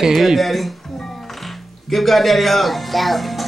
can't hear you. God Daddy. Give God Daddy a hug.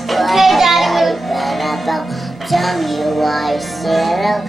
Okay, Daddy. Tell me why Sarah.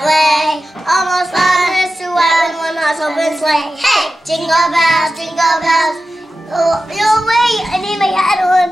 Way, almost on this to when one horse open sleigh. Hey, jingle bells, jingle bells. Oh, no, wait, I need my hat on.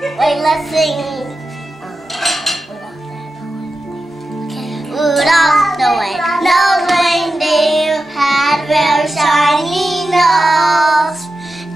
Wait, let's sing. The red-nosed reindeer had very shiny nose.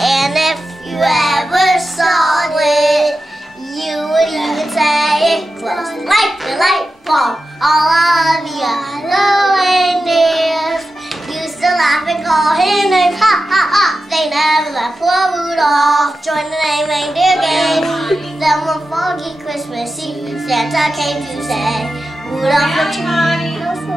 And if you ever saw it, you would even say it glows like the light bulb. All of you little reindeers used to laugh and call him names. Ha ha ha! They never left poor Rudolph. Join the name reindeer game. Then one foggy Christmas Eve, Santa came to say, Rudolph the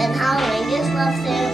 Then how reindeers loved him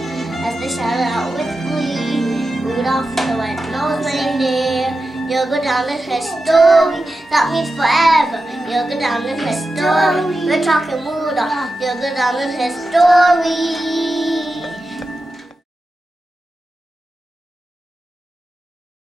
as they shouted out with glee. Rudolph the red-nosed reindeer. You'll go down in history. That means forever. You'll go down in history. We're talking Rudolph. You'll go down in history.